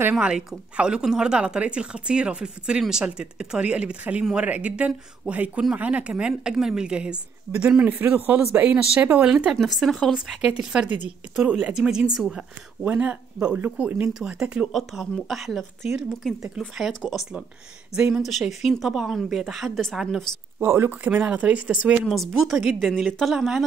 السلام عليكم. هقول لكم النهارده على طريقتي الخطيرة في الفطير المشلتت. الطريقة اللي بتخليه مورق جدا وهيكون معانا كمان أجمل من الجاهز. بدون ما نفرده خالص باي نشابه ولا نتعب نفسنا خالص في حكاية الفرد دي. الطرق القديمة دي نسوها. وأنا بقول لكم إن أنتوا هتاكلوا أطعم وأحلى فطير ممكن تاكلوه في حياتكم أصلا. زي ما أنتوا شايفين طبعا بيتحدث عن نفسه. وهقول لكم كمان على طريقة التسوية المظبوطة جدا اللي تطلع معانا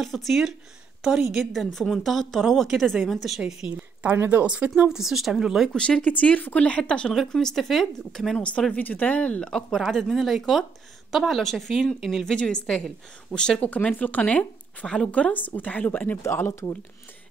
الفطير طري جدا في منتهى الطراوة كده زي ما أنتوا شايفين. تعالوا نبدأ وصفتنا وما تنسوش تعملوا like و share كتير في كل حتة عشان غيركم يستفاد. وكمان وصلوا الفيديو ده لأكبر عدد من اللايكات. طبعا لو شايفين إن الفيديو يستاهل واشتركوا كمان في القناة وفعلوا الجرس وتعالوا بقى نبدأ على طول.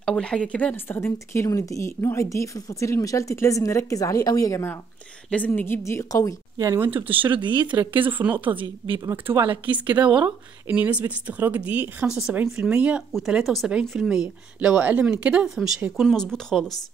أول حاجة كده أنا استخدمت كيلو من الدقيق. نوع الدقيق في الفطير المشلتت لازم نركز عليه قوي يا جماعة. لازم نجيب دقيق قوي. يعني وأنتوا بتشتروا دقيق تركزوا في النقطة دي. بيبقى مكتوب على الكيس كده ورا إن نسبة استخراج الدقيق 75% و73% لو أقل من كده فمش هيكون مظبوط خالص.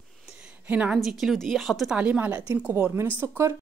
هنا عندي كيلو دقيق حطيت عليه معلقتين كبار من السكر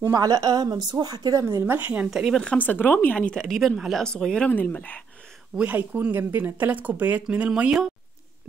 ومعلقة ممسوحة كده من الملح يعني تقريبا 5 جرام يعني تقريبا معلقة صغيرة من الملح. وهيكون جنبنا 3 كوبايات من المية.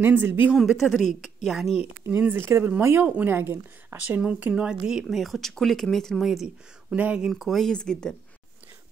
ننزل بيهم بالتدريج يعني ننزل كده بالمية ونعجن عشان ممكن نوع الدقيق ما ياخدش كل كمية المية دي ونعجن كويس جدا.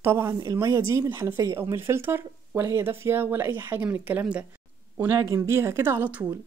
طبعا المية دي من الحنفية أو من الفلتر ولا هي دافية ولا أي حاجة من الكلام ده ونعجن بيها كده على طول.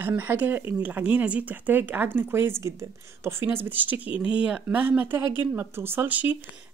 أهم حاجة إن العجينة دي بتحتاج عجن كويس جدا. طب في ناس بتشتكي إن هي مهما تعجن ما بتوصلش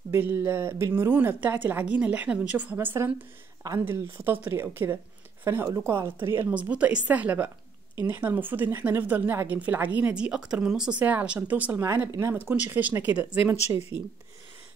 بالمرونة بتاعة العجينة اللي إحنا بنشوفها مثلا عند الفطاطري أو كده. فأنا هقول لكم على الطريقة المظبوطة السهلة بقى إن إحنا المفروض إن إحنا نفضل نعجن في العجينة دي أكتر من نص ساعة علشان توصل معانا بإنها ما تكونش خشنة كده زي ما أنتم شايفين.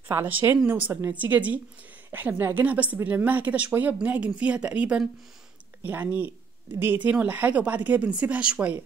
فعلشان نوصل للنتيجة دي إحنا بنعجنها بس بنلمها كده شوية بنعجن فيها تقريبا يعني دقيقتين ولا حاجة وبعد كده بنسيبها شوية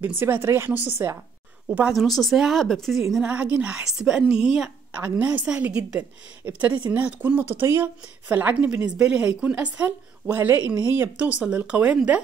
بنسيبها تريح نص ساعة. وبعد نص ساعة ببتدي إن أنا أعجن هحس بقى إن هي عجنها سهل جدا ابتدت إنها تكون مطاطية فالعجن بالنسبة لي هيكون أسهل وهلاقي إن هي بتوصل للقوام ده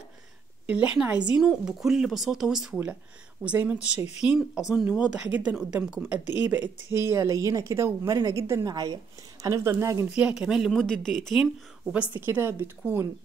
اللي إحنا عايزينه بكل بساطة وسهولة. وزي ما أنتم شايفين أظن واضح جدا قدامكم قد إيه بقت هي لينة كده ومرنة جدا معايا. هنفضل نعجن فيها كمان لمدة دقيقتين وبس كده بتكون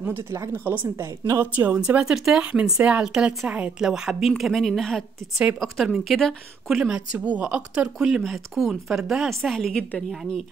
مدة العجن خلاص انتهت. نغطيها ونسيبها ترتاح من ساعة لثلاث ساعات. لو حابين كمان إنها تتساب أكتر من كده كل ما هتسيبوها أكتر كل ما هتكون فردها سهل جدا. يعني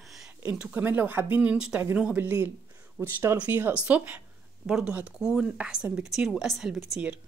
أنتوا كمان لو حابين إن أنتوا تعجنوها بالليل وتشتغلوا فيها الصبح برضو هتكون أحسن بكتير وأسهل بكتير.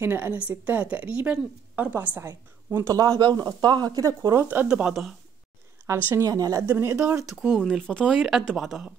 هنا أنا سبتها تقريبا أربع ساعات. ونطلعها بقى ونقطعها كده كرات قد بعضها. علشان يعني على قد ما نقدر تكون الفطاير قد بعضها.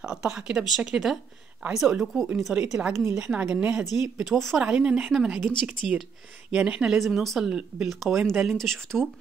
هقطعها كده بالشكل ده. عايزة أقول لكم إن طريقة العجن اللي إحنا عجناها دي بتوفر علينا إن إحنا ما نعجنش كتير. يعني إحنا لازم نوصل بالقوام ده اللي أنتوا شفتوه.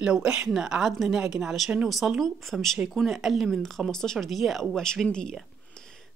لو إحنا قعدنا نعجن علشان نوصل له فمش هيكون أقل من 15 دقيقة أو 20 دقيقة.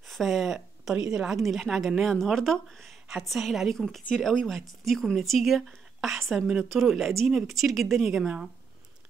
فطريقة العجن اللي إحنا عجناها النهارده هتسهل عليكم كتير قوي وهتديكم نتيجة أحسن من الطرق القديمة بكتير جدا يا جماعة.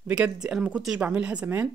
بجد أنا ما كنتش بعملها زمان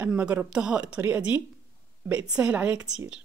أما جربتها الطريقة دي بقت سهل عليا كتير.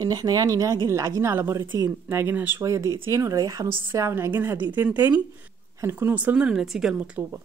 إن إحنا يعني نعجن العجينة على مرتين نعجنها شوية دقيقتين ونريحها نص ساعة ونعجنها دقيقتين تاني هنكون وصلنا للنتيجة المطلوبة.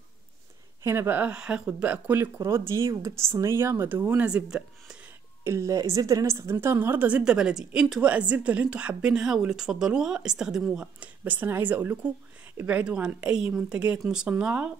هنا بقى هاخد بقى كل الكرات دي وجبت صينية مدهونة زبدة. الزبدة اللي أنا استخدمتها النهارده زبدة بلدي. أنتوا بقى الزبدة اللي أنتوا حابينها واللي تفضلوها استخدموها. بس أنا عايزة أقول لكم ابعدوا عن أي منتجات مصنعة.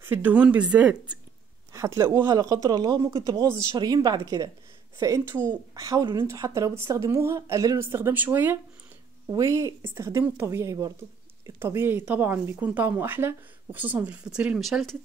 في الدهون بالذات هتلاقوها لا قدر الله ممكن تبوظ الشرايين بعد كده. فانتوا حاولوا إن أنتوا حتى لو بتستخدموها قللوا الاستخدام شوية واستخدموا الطبيعي برضو. الطبيعي طبعا بيكون طعمه أحلى وخصوصا في الفطير المشلتت.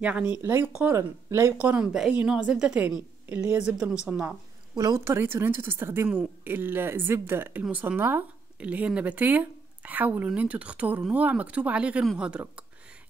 يعني لا يقارن لا يقارن بأي نوع زبدة تاني اللي هي الزبدة المصنعة. ولو اضطريتوا إن أنتوا تستخدموا الزبدة المصنعة اللي هي النباتية حاولوا إن أنتوا تختاروا نوع مكتوب عليه غير مهدرج.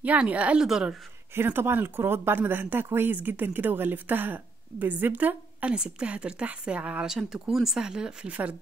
يعني أقل ضرر. هنا طبعا الكرات بعد ما دهنتها كويس جدا كده وغلفتها بالزبدة أنا سبتها ترتاح ساعة علشان تكون سهلة في الفرد.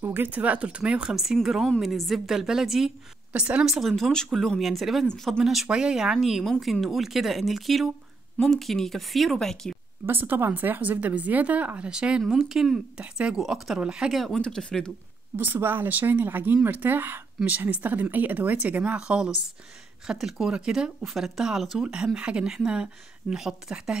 وجبت بقى 350 جرام من الزبدة البلدي. بس أنا ما استخدمتهمش كلهم يعني تقريبا فاض منها شوية يعني ممكن نقول كده إن الكيلو ممكن يكفيه ربع كيلو. بس طبعا سيحوا زبده بزيادة علشان ممكن تحتاجوا أكتر ولا حاجة وأنتوا بتفردوا. بصوا بقى علشان العجين مرتاح مش هنستخدم أي أدوات يا جماعة خالص. خدت الكورة كده وفردتها على طول. أهم حاجة إن إحنا نحط تحتها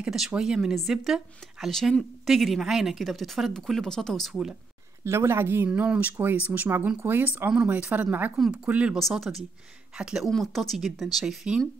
كده شوية من الزبدة علشان تجري معانا كده وتتفرد بكل بساطة وسهولة. لو العجين نوعه مش كويس ومش معجون كويس عمره ما هيتفرد معاكم بكل البساطة دي. هتلاقوه مطاطي جدا شايفين؟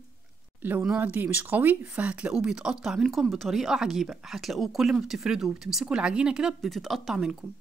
لو نوع دي مش قوي فهتلاقوه بيتقطع منكم بطريقة عجيبة. هتلاقوه كل ما بتفردوا وبتمسكوا العجينة كده بتتقطع منكم.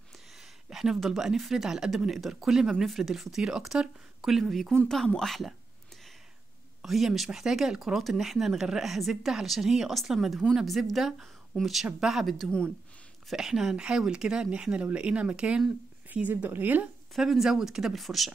هنفضل بقى نفرد على قد ما نقدر. كل ما بنفرد الفطير أكتر كل ما بيكون طعمه أحلى. هي مش محتاجة الكرات إن إحنا نغرقها زبدة علشان هي أصلا مدهونة بزبدة ومتشبعة بالدهون. فإحنا هنحاول كده إن إحنا لو لقينا مكان فيه زبدة قليلة فبنزود كده بالفرشة.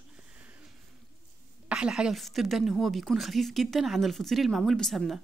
أحلى حاجة في الفطير ده إن هو بيكون خفيف جدا عن الفطير المعمول بسمنة.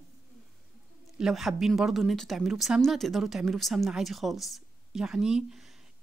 لو حابين برضو إن أنتوا تعملوه بسمنة تقدروا تعملوه بسمنة عادي خالص. يعني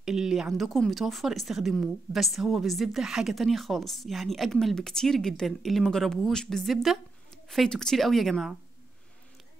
اللي عندكم متوفر استخدموه بس هو بالزبدة حاجة تانية خالص. يعني أجمل بكتير جدا. اللي ما جربوهوش بالزبدة فايته كتير قوي يا جماعة.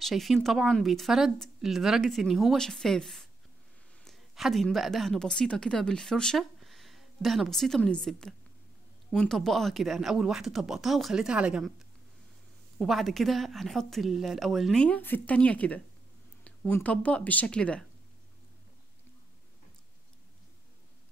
شايفين طبعا بيتفرد لدرجة إن هو شفاف. هدهن بقى دهنة بسيطة كده بالفرشة دهنة بسيطة من الزبدة ونطبقها كده. أنا أول واحدة طبقتها وخليتها على جنب. وبعد كده هنحط الأولانية في التانية كده ونطبق بالشكل ده.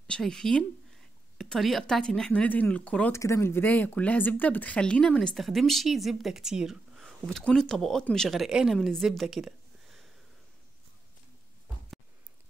شايفين؟ الطريقة بتاعتي إن إحنا ندهن الكرات كده من البداية كلها زبدة بتخلينا ما نستخدمش زبدة كتير وبتكون الطبقات مش غرقانة من الزبدة كده.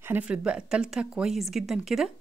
هنفرد بقى التالتة كويس جدا كده.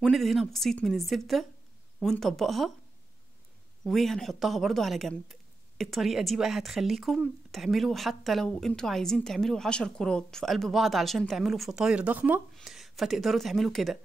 وندهنها بسيط من الزبدة ونطبقها وهنحطها برضو على جنب. الطريقة دي بقى هتخليكم تعملوا حتى لو أنتوا عايزين تعملوا عشر كرات في قلب بعض علشان تعملوا فطاير ضخمة فتقدروا تعملوا كده.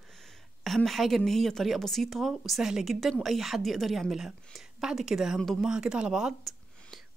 أهم حاجة إن هي طريقة بسيطة وسهلة جدا وأي حد يقدر يعملها. بعد كده هنضمها كده على بعض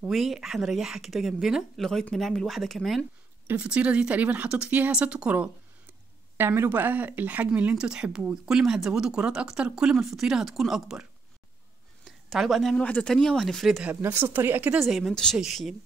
وهنريحها كده جنبنا لغاية ما نعمل واحدة كمان. الفطيرة دي تقريبا حطيت فيها ست كرات. اعملوا بقى الحجم اللي أنتوا تحبوه. كل ما هتزودوا كرات أكتر كل ما الفطيرة هتكون أكبر. تعالوا بقى نعمل واحدة تانية وهنفردها بنفس الطريقة كده زي ما أنتوا شايفين.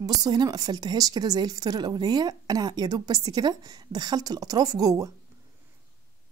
بصوا هنا مقفلتهاش كده زي الفطيرة الأولانية. أنا يا دوب بس كده دخلت الأطراف جوه.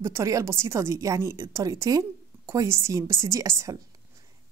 بالطريقة البسيطة دي. يعني الطريقتين كويسين بس دي أسهل.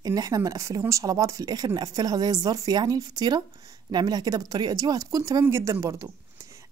إن إحنا ما نقفلهمش على بعض في الآخر نقفلها زي الظرف يعني الفطيرة نعملها كده بالطريقة دي وهتكون تمام جدا برضو.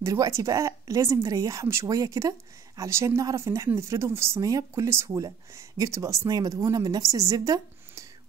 دلوقتي بقى لازم نريحهم شوية كده علشان نعرف إن إحنا نفردهم في الصينية بكل سهولة. جبت بقى صينية مدهونة من نفس الزبدة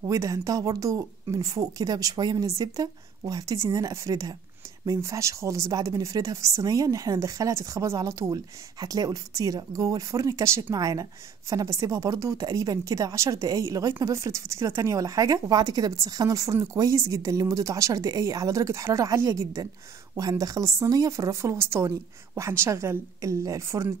ودهنتها برضو من فوق كده بشوية من الزبدة وهبتدي إن أنا أفردها. ما ينفعش خالص بعد ما نفردها في الصينية إن إحنا ندخلها تتخبز على طول. هتلاقوا الفطيرة جوه الفرن كشت معانا. فأنا بسيبها برضو تقريبا كده عشر دقايق لغاية ما بفرد فطيرة تانية ولا حاجة. وبعد كده بتسخنوا الفرن كويس جدا لمدة عشر دقايق على درجة حرارة عالية جدا. وهندخل الصينية في الرف الوسطاني. وهنشغل الفرن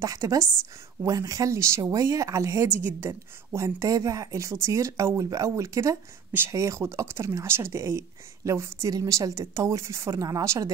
تحت بس. وهنخلي الشواية على الهادي جدا. وهنتابع الفطير أول بأول كده. مش هياخد أكتر من عشر دقايق. لو الفطير المشلتت طول في الفرن عن عشر دقايق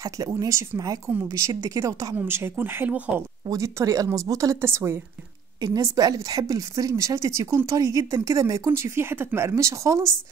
هتلاقوه ناشف معاكم وبيشد كده وطعمه مش هيكون حلو خالص. ودي الطريقة المظبوطة للتسوية. الناس بقى اللي بتحب الفطير المشلتت يكون طري جدا كده ما يكونش فيه حتت مقرمشة خالص.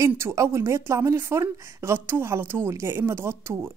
أنتوا أول ما يطلع من الفرن غطوه على طول. يا إما تغطوا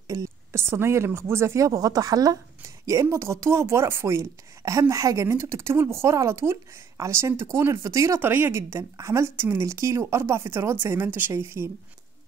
الصينية اللي مخبوزة فيها بغطا حلة يا إما تغطوها بورق فويل. أهم حاجة إن أنتوا بتكتموا البخار على طول علشان تكون الفطيرة طرية جدا. عملت من الكيلو أربع فطيرات زي ما أنتوا شايفين.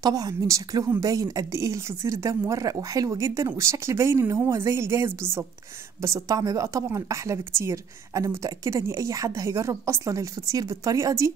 طبعا من شكلهم باين قد إيه الفطير ده مورق وحلو جدا والشكل باين إن هو زي الجاهز بالظبط. بس الطعم بقى طبعا أحلى بكتير. أنا متأكدة إن أي حد هيجرب أصلا الفطير بالطريقة دي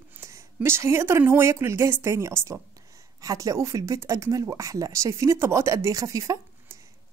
مش هيقدر إن هو ياكل الجاهز تاني أصلا. هتلاقوه في البيت أجمل وأحلى. شايفين الطبقات قد إيه خفيفة؟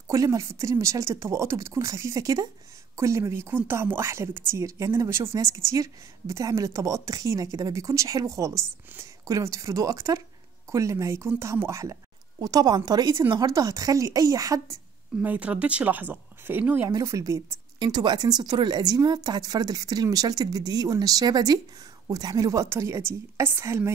كل ما الفطير المشلتت طبقاته بتكون خفيفة كده كل ما بيكون طعمه أحلى بكتير. يعني أنا بشوف ناس كتير بتعمل الطبقات تخينة كده ما بيكونش حلو خالص. كل ما بتفردوه أكتر كل ما هيكون طعمه أحلى. وطبعا طريقة النهارده هتخلي أي حد ما يترددش لحظة في إنه يعمله في البيت. أنتوا بقى تنسوا الطرق القديمة بتاعت فرد الفطير المشلتت بالدقيق والنشابة دي وتعملوا بقى الطريقة دي. أسهل ما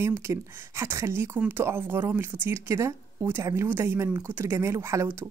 يمكن. هتخليكم تقعوا في غرام الفطير كده وتعملوه دايما من كتر جماله وحلاوته.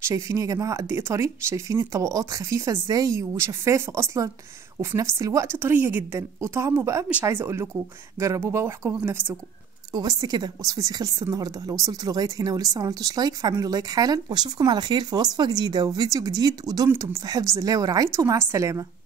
شايفين يا جماعة قد إيه طري؟ شايفين الطبقات خفيفة إزاي وشفافة أصلا؟ وفي نفس الوقت طرية جدا. وطعمه بقى مش عايزة أقول لكم جربوه بقى واحكموا بنفسكم. وبس كده. وصفتي خلصت النهارده. لو وصلتوا لغاية هنا ولسه ما عملتوش like فاعملوا like حالا. وأشوفكم على خير في وصفة جديدة وفيديو جديد ودمتم في حفظ الله ورعايته. مع السلامة.